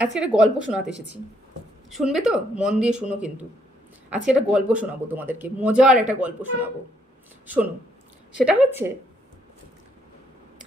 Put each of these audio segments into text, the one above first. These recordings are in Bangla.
আজকে একটা গল্প শোনাতে এসেছি। শুনবে তো? মন দিয়ে শুনো কিন্তু। আজকে একটা গল্প শোনাবো তোমাদেরকে। মজার একটা গল্প শোনাবো। শোনো, সেটা হচ্ছে,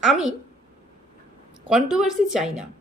আমি কন্ট্রোভার্সি চাই না।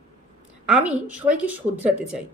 আমি সবাইকে শোধরাতে চাই।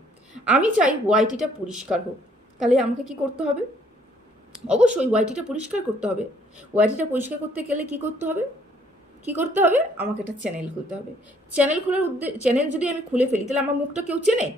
আমি চাই ওয়াইটিটা পরিষ্কার হোক। তাহলে আমাকে কি করতে হবে? অবশ্যই ওয়াইটিটা পরিষ্কার করতে হবে। ওয়াইটিটা পরিষ্কার করতে গেলে কি করতে হবে? কি করতে হবে? আমাকে একটা চ্যানেল খুলতে হবে। চ্যানেল খোলার উদ্দেশ্য চ্যানেল যদি আমি খুলে ফেলি, তাহলে আমার মুখটা কেউ চেনে?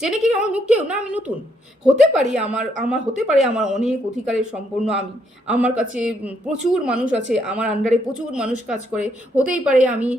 চেনে কি আমার মুখ কেউ? না, আমি নতুন। হতে পারি আমার আমার, হতে পারে আমার অনেক অধিকারের সম্পন্ন আমি। আমার কাছে প্রচুর মানুষ আছে, আমার আন্ডারে প্রচুর মানুষ কাজ করে। হতেই পারে আমি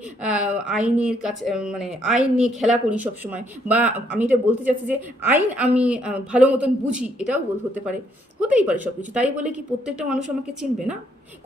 আইনের কাছে মানে আইন নিয়ে খেলা করি সবসময়। বা আমি এটা বলতে চাচ্ছি যে, আইন আমি ভালো মতন বুঝি, এটাও বল, হতে পারে। হতেই পারে সব কিছু তাই বলে কি প্রত্যেকটা মানুষ আমাকে চিনবে না?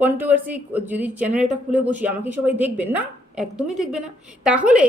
কন্ট্রোভার্সি যদি চ্যানেলটা খুলে বসি, আমাকে সবাই দেখবেন না? একদমই দেখবে না। তাহলে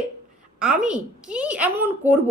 আমি কি এমন করব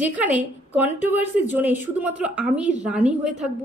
যেখানে কন্ট্রোভার্সি জোনে শুধুমাত্র আমি রানী হয়ে থাকব?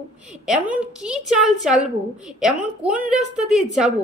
এমন কি চাল চালবো? এমন কোন রাস্তা দিয়ে যাব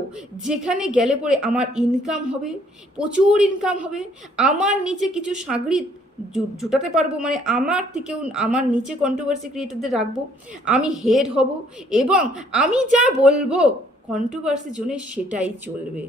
যেখানে গেলে পরে আমার ইনকাম হবে? প্রচুর ইনকাম হবে। আমার নিচে কিছু সাগরিত জুটাতে পারব? মানে আমার থেকেও আমার নিচে কন্ট্রোভার্সি ক্রিয়েটারদের রাখব। আমি হেড হব এবং আমি যা বলব কন্ট্রোভার্সি জোনে সেটাই চলবে।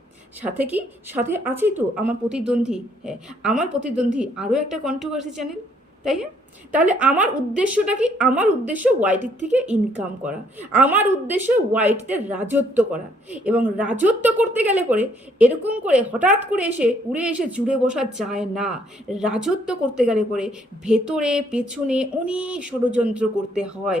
সাথে কি? সাথে আছেই তো আমার প্রতিদ্বন্দ্বী। হ্যাঁ আমার প্রতিদ্বন্দ্বী আরও একটা কন্ট্রোভার্সি চ্যানেল তাই না? তাহলে আমার উদ্দেশ্যটা কি? আমার উদ্দেশ্য ওয়াইটির থেকে ইনকাম করা। আমার উদ্দেশ্য ওয়াইটিতে রাজত্ব করা। এবং রাজত্ব করতে গেলে পরে এরকম করে হঠাৎ করে এসে উড়ে এসে জুড়ে বসা যায় না। রাজত্ব করতে গেলে পরে ভেতরে, পেছনে অনেক ষড়যন্ত্র করতে হয়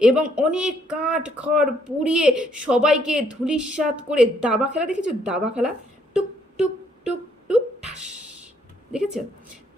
এবং অনেক কাঠ খড় পুড়িয়ে সবাইকে ধুলিস্বাত করে দাবা খেলা, দেখেছ? দাবা খেলা টুক টুক টুক টুক ঠাস দেখেছ?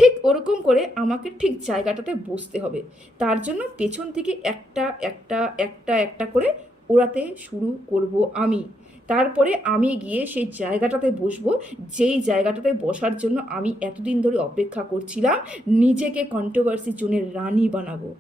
ঠিক ওরকম করে আমাকে ঠিক জায়গাটাতে বসতে হবে। তার জন্য পেছন থেকে একটা একটা একটা একটা করে ওড়াতে শুরু করব আমি। তারপরে আমি গিয়ে সেই জায়গাটাতে বসবো। যেই জায়গাটাতে বসার জন্য আমি এতদিন ধরে অপেক্ষা করছিলাম, নিজেকে কন্ট্রোভার্সি জোনের রানী বানাবো।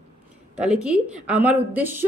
তাহলে কি? আমার উদ্দেশ্য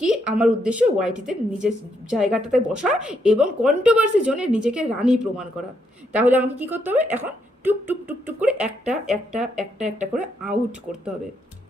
কি? আমার উদ্দেশ্য ওয়াইটিতে নিজের জায়গাটাতে বসা এবং কন্ট্রোভার্সি জোনে নিজেকে রানী প্রমাণ করা। তাহলে আমাকে কি করতে হবে? এখন টুক টুক টুক টুক করে একটা একটা একটা একটা করে আউট করতে হবে।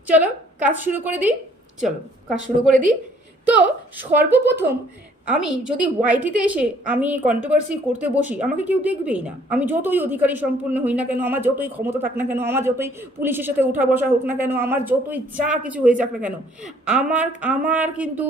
চলো, কাজ শুরু করে দিই। চলো, কাজ শুরু করে দিই। তো সর্বপ্রথম আমি যদি ওয়াইটিতে এসে আমি কন্ট্রোভার্সি করতে বসি, আমাকে কেউ দেখবেই না। আমি যতই অধিকারী সম্পূর্ণ হই না কেন, আমার যতই ক্ষমতা থাক না কেন, আমার যতই পুলিশের সাথে উঠা বসা হোক না কেন, আমার যতই যা কিছু হয়ে যাক না কেন, আমার আমার কিন্তু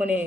মানে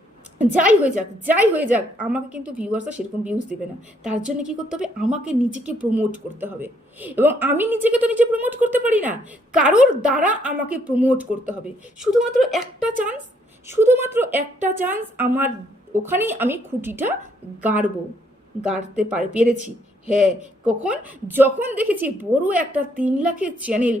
যাই হয়ে যাক, যাই হয়ে যাক, আমাকে কিন্তু ভিউয়ার্সরা সেরকম ভিউজ দেবে না। তার জন্য কি করতে হবে? আমাকে নিজেকে প্রমোট করতে হবে। এবং আমি নিজেকে তো নিজে প্রমোট করতে পারি না। কারোর দ্বারা আমাকে প্রমোট করতে হবে। শুধুমাত্র একটা চান্স শুধুমাত্র একটা চান্স আমার ওখানেই আমি খুঁটিটা গাড়বো, গাড়তে পারে, পেরেছি। হ্যাঁ কখন? যখন দেখেছি বড় একটা তিন লাখের চ্যানেল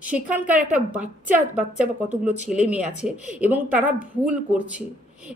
সেখানকার একটা বাচ্চা বাচ্চা বা কতগুলো ছেলে মেয়ে আছে এবং তারা ভুল করছে।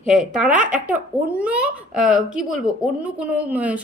হ্যাঁ তারা একটা অন্য কি বলব, অন্য কোনো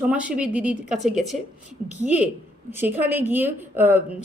সমাজসেবী দিদির কাছে গেছে। গিয়ে সেখানে গিয়ে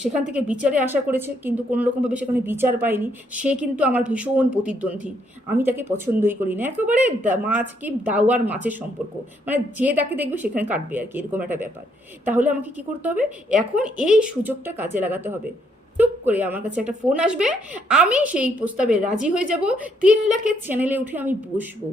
সেখান থেকে বিচারে আশা করেছে, কিন্তু কোনো রকমভাবে সেখানে বিচার পায়নি। সে কিন্তু আমার ভীষণ প্রতিদ্বন্দ্বী। আমি তাকে পছন্দই করি না। একেবারে মাছ কি, দাওয়ার মাছের সম্পর্ক। মানে যে তাকে দেখবে সেখানে কাটবে আর কি, এরকম একটা ব্যাপার। তাহলে আমাকে কি করতে হবে? এখন এই সুযোগটা কাজে লাগাতে হবে। টুক করে আমার কাছে একটা ফোন আসবে, আমি সেই প্রস্তাবে রাজি হয়ে যাব। তিন লাখের চ্যানেলে উঠে আমি বসবো।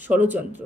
ষড়যন্ত্র।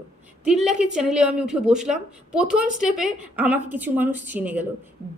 তিন লাখের চ্যানেলে আমি উঠে বসলাম। প্রথম স্টেপে আমাকে কিছু মানুষ চিনে গেল।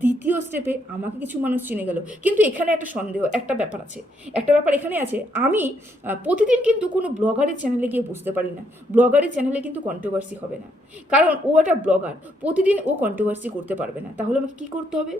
দ্বিতীয় স্টেপে আমাকে কিছু মানুষ চিনে গেল। কিন্তু এখানে একটা সন্দেহ, একটা ব্যাপার আছে। একটা ব্যাপার এখানে আছে, আমি প্রতিদিন কিন্তু কোনো ব্লগারের চ্যানেলে গিয়ে বুঝতে পারি না। ব্লগারের চ্যানেলে কিন্তু কন্ট্রোভার্সি হবে না। কারণ ও একটা ব্লগার প্রতিদিন ও কন্ট্রোভার্সি করতে পারবে না। তাহলে আমাকে কী করতে হবে?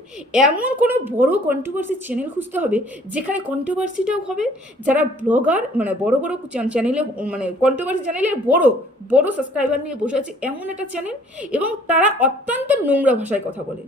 এমন কোনো বড় কন্ট্রোভার্সি চ্যানেল খুঁজতে হবে, যেখানে কন্ট্রোভার্সিটাও হবে। যারা ব্লগার মানে বড় বড় চ্যানেলে মানে কন্ট্রোভার্সি চ্যানেলের বড় বড় সাবস্ক্রাইবার নিয়ে বসে আছে এমন একটা চ্যানেল এবং তারা অত্যন্ত নোংরা ভাষায় কথা বলে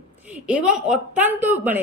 এবং অত্যন্ত মানে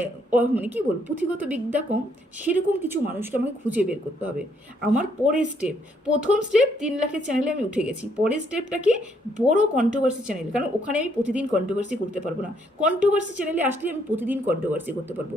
মানে কি বল পুঁথিগত বিদ্যা কম, সেরকম কিছু মানুষকে আমাকে খুঁজে বের করতে হবে। আমার পরের স্টেপ প্রথম স্টেপ তিন লাখের চ্যানেলে আমি উঠে গেছি। পরের স্টেপটা কি? বড় কন্ট্রোভার্সি চ্যানেল কারণ ওখানে আমি প্রতিদিন কন্ট্রোভার্সি করতে পারব না। কন্ট্রোভার্সি চ্যানেলে আসলে আমি প্রতিদিন কন্ট্রোভার্সি করতে পারব।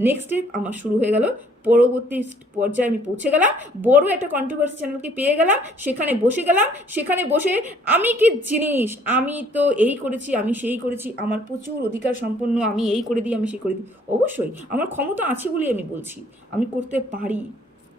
নেক্সট স্টেপ আমার শুরু হয়ে গেল। পরবর্তী পর্যায়ে আমি পৌঁছে গেলাম। বড় একটা কন্ট্রোভার্সি চ্যানেলকে পেয়ে গেলাম। সেখানে বসে গেলাম। সেখানে বসে আমি কি জিনিস? আমি তো এই করেছি, আমি সেই করেছি। আমার প্রচুর অধিকার সম্পন্ন, আমি এই করে দিই, আমি সেই করে দিই। অবশ্যই আমার ক্ষমতা আছে বলেই আমি বলছি। আমি করতে পারি।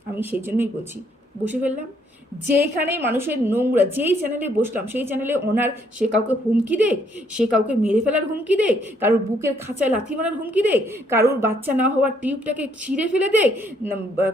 আমি সেই জন্যই বলছি। বসে ফেললাম। যেখানে মানুষের নোংরা, যেই চ্যানেলে বসলাম, সেই চ্যানেলে ওনার, সে কাউকে হুমকি দেখ সে কাউকে মেরে ফেলার হুমকি দেখ কারোর বুকের খাঁচায় লাথি মারার হুমকি দেখ কারোর বাচ্চা না হওয়ার টিউবটাকে ছিঁড়ে ফেলে দেখ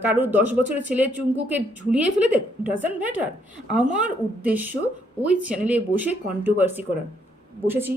কারোর দশ বছরের ছেলে চুমকুকে ঝুলিয়ে ফেলে দেখ ডাজন্ট ম্যাটার আমার উদ্দেশ্য ওই চ্যানেলে বসে কন্ট্রোভার্সি করার। বসেছি।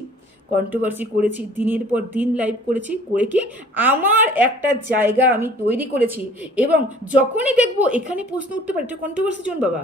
কন্ট্রোভার্সি করেছি, দিনের পর দিন লাইভ করেছি, করে কি আমার একটা জায়গা আমি তৈরি করেছি। এবং যখনই দেখব এখানে প্রশ্ন উঠতে পারে, এটা কন্ট্রোভার্সি জন বাবা।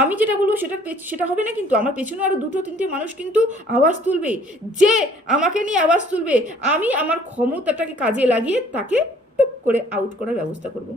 আমি যেটা বলব সেটা সেটা হবে না কিন্তু আমার পেছনে আরও দুটো, তিনটে মানুষ কিন্তু আওয়াজ তুলবে, যে আমাকে নিয়ে আওয়াজ তুলবে। আমি আমার ক্ষমতাটাকে কাজে লাগিয়ে তাকে টুক করে আউট করার ব্যবস্থা করব।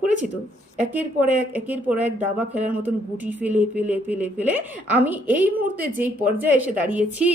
করেছি তো। একের পর এক, একের পর এক দাবা খেলার মতন গুটি ফেলে ফেলে ফেলে ফেলে আমি এই মুহূর্তে যেই পর্যায়ে এসে দাঁড়িয়েছি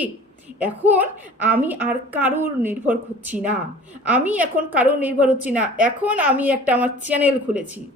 এখন আমি আর কারোর নির্ভর করছি না। আমি এখন কারোর নির্ভর হচ্ছি না। এখন আমি একটা আমার চ্যানেল খুলেছি।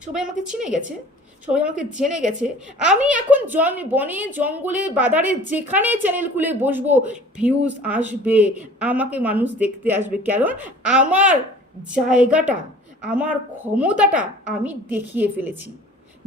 সবাই আমাকে চিনে গেছে? সবাই আমাকে জেনে গেছে? আমি এখন জন, বনে, জঙ্গলে, বাজারে যেখানে চ্যানেল খুলে বসবো ভিউজ আসবে। আমাকে মানুষ দেখতে আসবে। কারণ আমার জায়গাটা, আমার ক্ষমতাটা আমি দেখিয়ে ফেলেছি।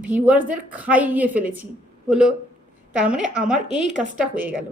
ভিউয়ার্সদের খাইয়ে ফেলেছি। হলো, তার মানে আমার এই কাজটা হয়ে গেল।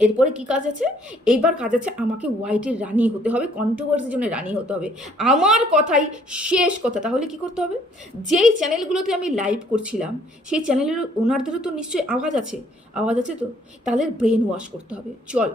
এরপরে কি কাজ আছে? এইবার কাজ আছে আমাকে হোয়াইটের রানী হতে হবে কন্ট্রোভার্সির জন্য রানী হতে হবে। আমার কথাই শেষ কথা। তাহলে কি করতে হবে? যেই চ্যানেলগুলোতে আমি লাইভ করছিলাম, সেই চ্যানেলের ওনারদেরও তো নিশ্চয়ই আওয়াজ আছে। আওয়াজ আছে তো? তাদের ব্রেন ওয়াশ করতে হবে। চল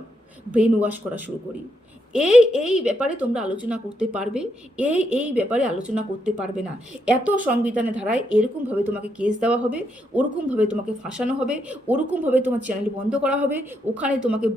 ব্রেন ওয়াশ করা শুরু করি। এই এই ব্যাপারে তোমরা আলোচনা করতে পারবে, এই এই ব্যাপারে আলোচনা করতে পারবে না। এত সংবিধানের ধারায় এরকমভাবে তোমাকে কেস দেওয়া হবে ওরকমভাবে তোমাকে ফাঁসানো হবে ওরকমভাবে তোমার চ্যানেল বন্ধ করা হবে, ওখানে তোমাকে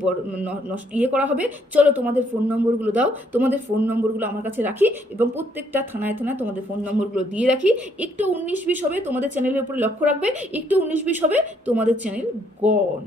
ইয়ে করা হবে। চলো তোমাদের ফোন নম্বরগুলো দাও, তোমাদের ফোন নম্বরগুলো আমার কাছে রাখি এবং প্রত্যেকটা থানায় থানায় তোমাদের ফোন নম্বরগুলো দিয়ে রাখি। একটু উনিশ বিশ হবে, তোমাদের চ্যানেলের উপরে লক্ষ্য রাখবে, একটু উনিশ বিশ হবে, তোমাদের চ্যানেল গন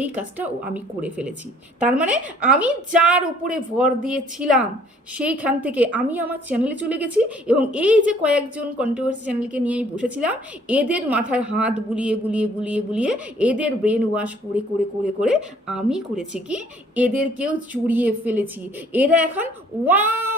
এই কাজটা আমি করে ফেলেছি। তার মানে আমি যার উপরে ভর দিয়েছিলাম, সেইখান থেকে আমি আমার চ্যানেলে চলে গেছি এবং এই যে কয়েকজন কন্ট্রোভার্সি চ্যানেলকে নিয়ে আমি বসেছিলাম, এদের মাথায় হাত বুলিয়ে বুলিয়ে বুলিয়ে বুলিয়ে এদের ব্রেন ওয়াশ করে করে করে করে আমি করেছি কি, এদেরকেও চুরিয়ে ফেলেছি। এরা এখন ওয়াও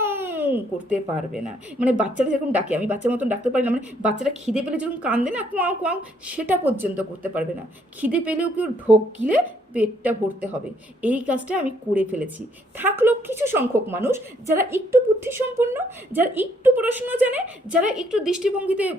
করতে পারবে না। মানে বাচ্চারা যেরকম ডাকে, আমি বাচ্চার মতন ডাকতে পারি না মানে বাচ্চারা খিদে পেলে যেরকম কান্দে না, কোয়াও কোয়াও, সেটা পর্যন্ত করতে পারবে না। খিদে পেলেও কেউ ঢোক গিলে পেটটা ভরতে হবে। এই কাজটা আমি করে ফেলেছি। থাকল কিছু সংখ্যক মানুষ যারা একটু বুদ্ধিসম্পন্ন, যারা একটু পড়াশোনা জানে, যারা একটু দৃষ্টিভঙ্গিতে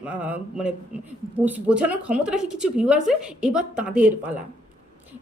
মানে বুঝ- বোঝানোর ক্ষমতা রাখে কিছু ভিউয়ার্সে এবার তাদের পালা।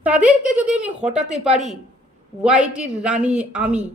তাদেরকে যদি আমি হটাতে পারি হোয়াইটের রানী আমি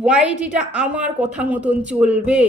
হোয়াইটিটা আমার কথা মতন চলবে।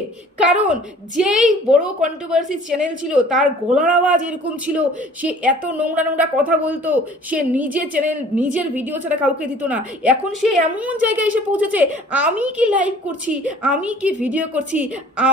কারণ যেই বড় কন্ট্রোভার্সি চ্যানেল ছিল, তার গলার আওয়াজ এরকম ছিল, সে এত নোংরা নোংরা কথা বলতো, সে নিজের চ্যানেল নিজের ভিডিও ছাড়া কাউকে দিত না। এখন সে এমন জায়গায় এসে পৌঁছেছে, আমি কি লাইভ করছি, আমি কি ভিডিও করছি,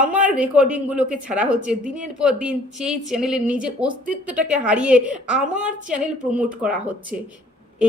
আমার রেকর্ডিংগুলোকে ছাড়া হচ্ছে। দিনের পর দিন সেই চ্যানেলের নিজের অস্তিত্বটাকে হারিয়ে আমার চ্যানেল প্রমোট করা হচ্ছে।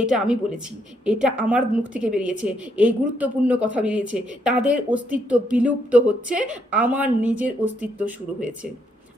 এটা আমি বলেছি, এটা আমার মুখ থেকে বেরিয়েছে, এই গুরুত্বপূর্ণ কথা বেরিয়েছে, তাদের অস্তিত্ব বিলুপ্ত হচ্ছে, আমার নিজের অস্তিত্ব শুরু হয়েছে।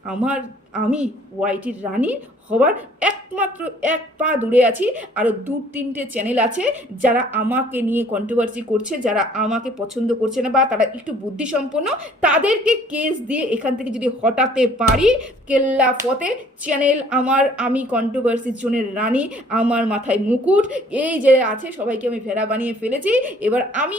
আমার, আমি, ওয়াইটির রানী হওয়ার একমাত্র এক পা দূরে আছি। আরও দু তিনটে চ্যানেল আছে যারা আমাকে নিয়ে কন্ট্রোভার্সি করছে, যারা আমাকে পছন্দ করছে না বা তারা একটু বুদ্ধিসম্পন্ন, তাদেরকে কেস দিয়ে এখান থেকে যদি হটাতে পারি, কেল্লা ফতে চ্যানেল আমার, আমি কন্ট্রোভার্সি জোনের রানী, আমার মাথায় মুকুট, এই যে আছে সবাইকে আমি ভেড়া বানিয়ে ফেলেছি। এবার আমি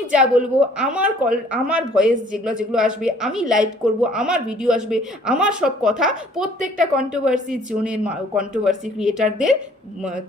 যা বলব, আমার কল আমার ভয়েস যেগুলো যেগুলো আসবে, আমি লাইভ করব, আমার ভিডিও আসবে, আমার সব কথা প্রত্যেকটা কন্ট্রোভার্সি জোনের কন্ট্রোভার্সি ক্রিয়েটারদের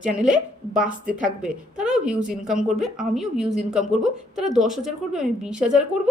চ্যানেলে বাঁচতে থাকবে। তারাও ভিউজ ইনকাম করবে, আমিও ভিউজ ইনকাম করব, তারা দশ হাজার করবে, আমি বিশ হাজার করব।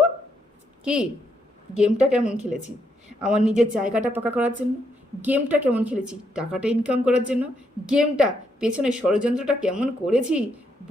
কি? গেমটা কেমন খেলেছি? আমার নিজের জায়গাটা পাকা করার জন্য। গেমটা কেমন খেলেছি? টাকাটা ইনকাম করার জন্য। গেমটা পেছনে ষড়যন্ত্রটা কেমন করেছি?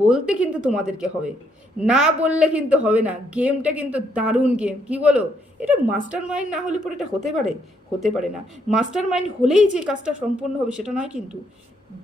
বলতে কিন্তু তোমাদেরকে হবে। না বললে কিন্তু হবে না। গেমটা কিন্তু দারুণ গেম কি বলো? এটা মাস্টার মাইন্ড না হলে পরে এটা হতে পারে? হতে পারে না। মাস্টার মাইন্ড হলেই যে কাজটা সম্পূর্ণ হবে সেটা নয় কিন্তু।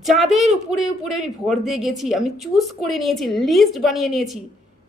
যাদের উপরে উপরে আমি ভর দিয়ে গেছি, আমি চুজ করে নিয়েছি লিস্ট বানিয়ে নিয়েছি,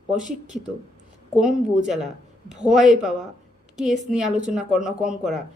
অশিক্ষিত, কম বোঝালা, ভয় পাওয়া কেস নিয়ে আলোচনা করা কম করা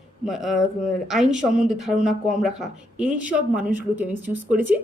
আইন সম্বন্ধে ধারণা কম রাখা এই সব মানুষগুলোকে আমি চুজ করেছি।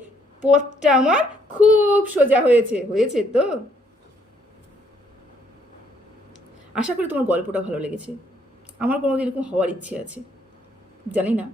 পথটা আমার খুব সোজা হয়েছে। হয়েছে তো? আশা করি তোমার গল্পটা ভালো লেগেছে। আমার কোনোদিন এরকম হওয়ার ইচ্ছে আছে। জানি না।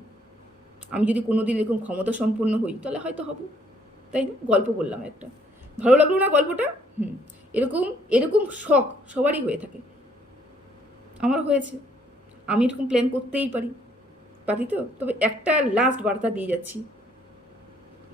আমি যদি কোনোদিন এরকম ক্ষমতা সম্পন্ন হই, তাহলে হয়তো হব। তাই না? গল্প বললাম একটা। ভালো লাগল না গল্পটা? হুম। এরকম এরকম শখ সবারই হয়ে থাকে। আমার হয়েছে। আমি এরকম প্ল্যান করতেই পারি। পারি তো? তবে একটা লাস্ট বার্তা দিয়ে যাচ্ছি।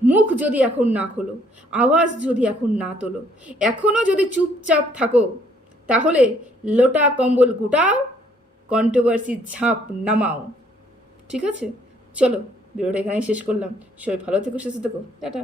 মুখ যদি এখন না খোলো, আওয়াজ যদি এখন না তোলো এখনও যদি চুপচাপ থাকো তাহলে লোটা কম্বল গুটাও কন্ট্রোভার্সি ঝাঁপ নামাও। ঠিক আছে? চলো ভিডিওটা এখানেই শেষ করলাম। সবাই ভালো থেকো, সুস্থ থেকো। টাটা।